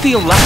feel lucky?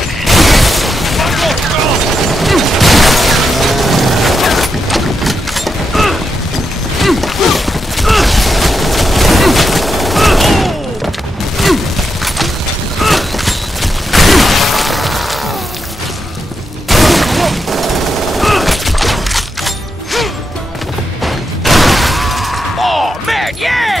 Oh, man, yeah!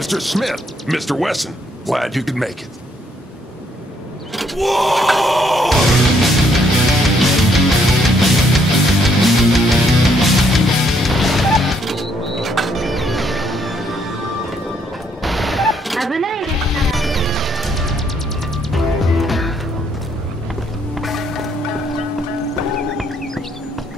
Mr. Smith, Mr. Wesson, glad you could make it. Hey,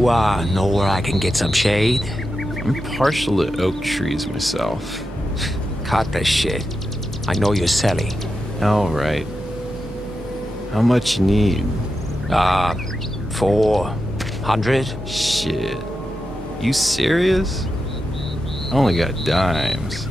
you, uh, know where I can get some shade? I'm partial to oak trees myself. Cut the shit. I know you're selling. Alright. How much you need? Uh, four hundred? Shit. You serious? I only got dimes.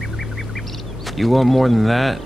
You want more than that?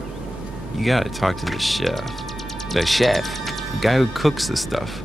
You gotta talk to the chef. The chef. The guy who cooks the stuff.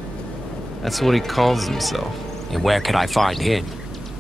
That's what he calls himself. And where could I find him?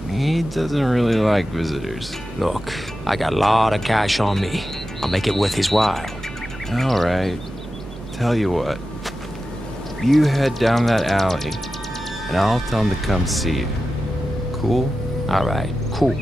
He doesn't really like visitors. Look, I got a lot of cash on me. I'll make it worth his while. Alright. Tell you what. You head down that alley, and I'll tell him to come see you. Cool? All right, cool.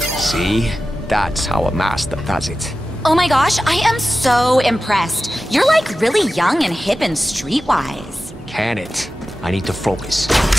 See? That's how a master does it. Oh my gosh, I am so impressed. You're like really young and hip and streetwise. Can it? I need to focus.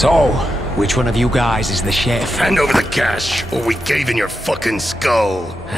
So, which one of you guys is the chef? Hand over the cash, or we cave in your fucking skull.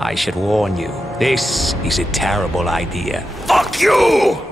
I should warn you, this is a terrible idea. Fuck you!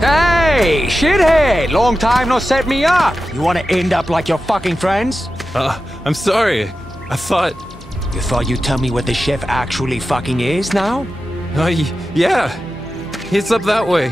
Hey, shithead! Long time no set me up. You wanna end up like your fucking friends? Uh, I'm sorry. I thought. You thought you'd tell me what the chef actually fucking is now? Uh, yeah. He's up that way.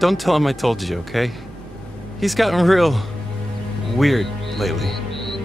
Don't tell him I told you, okay? He's gotten real weird lately.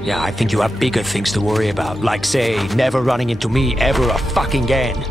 Yeah, I think you have bigger things to worry about, like, say, never running into me ever a fucking again.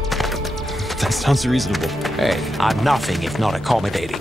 That sounds reasonable. Hey, I'm nothing if not accommodating.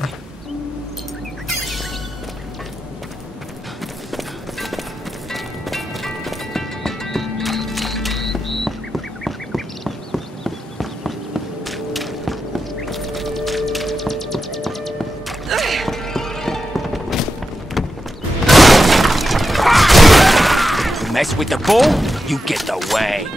Mess with the bull, you get the way.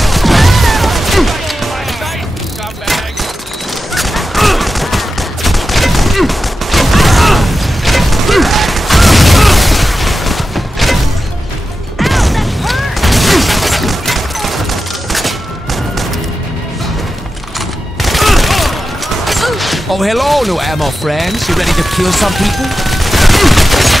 New ammo friends. You ready to kill some people?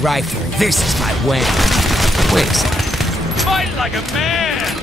Rifle. This is my way. Wait a second. Fight like a man!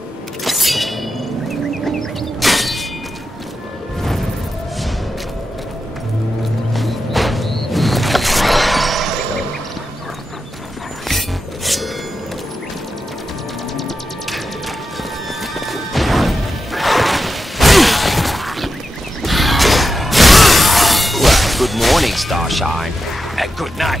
Morning, Starshine. And good night.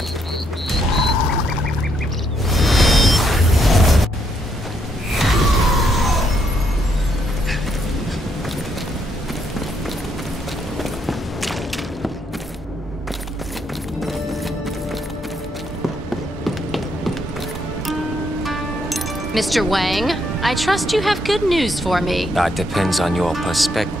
Mr. Wang, I trust you have good news for me. That depends on your perspective.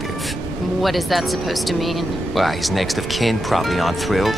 What is that supposed to mean? Well, his next of kin probably aren't thrilled.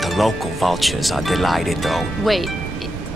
The local vultures are delighted, though. Wait,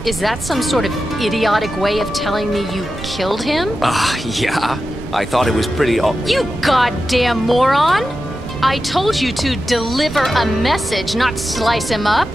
is that some sort of idiotic way of telling me you killed him? Ah, yeah. I thought it was pretty. You goddamn moron! I told you to deliver a message, not slice him up.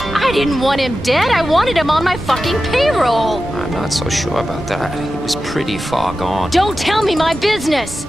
I didn't want him dead, I wanted him on my fucking payroll! I'm not so sure about that. He was pretty far gone. Don't tell me my business!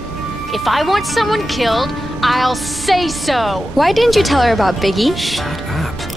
If I want someone killed, I'll say so! Why didn't you tell her about Biggie? Shut up.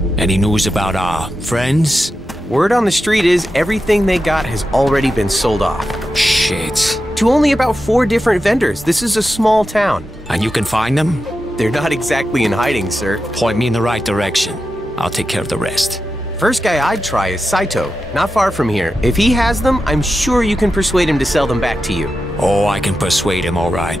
Any news about our friends? Word on the street is everything they got has already been sold off. Shit. To only about four different vendors. This is a small town. And you can find them? They're not exactly in hiding, sir. Point me in the right direction. I'll take care of the rest. First guy I'd try is Saito, not far from here. If he has them, I'm sure you can persuade him to sell them back to you. Oh, I can persuade him, all right.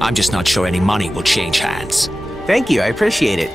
I'm just not sure any money will change hands. Thank you, I appreciate it.